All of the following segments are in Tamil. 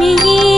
你一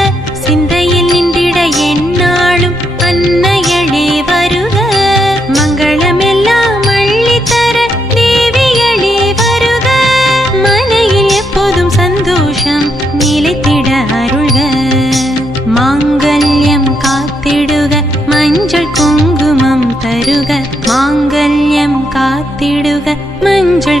பெருக மாங்கல்யம் காத்திடுக மஞ்சள்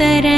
தர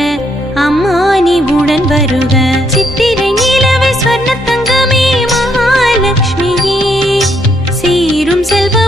அம்மா நீ உடன் வருக. சித்திரை நிலவை ஸ்வர்ண தங்கமே மகாலட்சுமியே. சீரும் செல்வ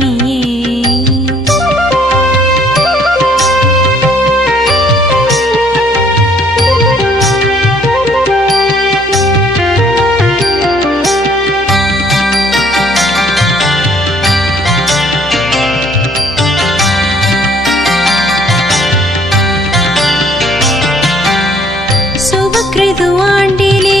கிறிது ஆண்டிலே.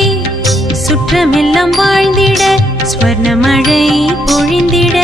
சுற்றமெல்லாம் வாழ்ந்திட ஸ்வர்ண மழை பொழிந்திட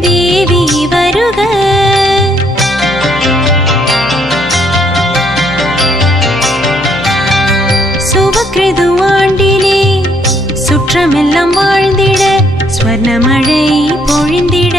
தேவி வருக. சுபக்கிருது ஆண்டிலே. சுற்றமெல்லாம் வாழ்ந்திட ஸ்வர்ண மழை பொழிந்திட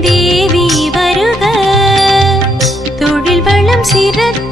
தேவி வருக. தொழில் வளம் சிறக்க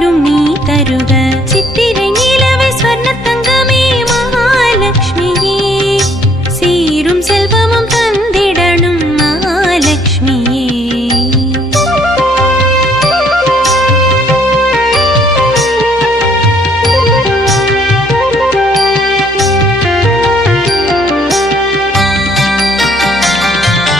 പോലും നീ തരുക. ചിത്തിരങ്ങില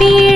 வீ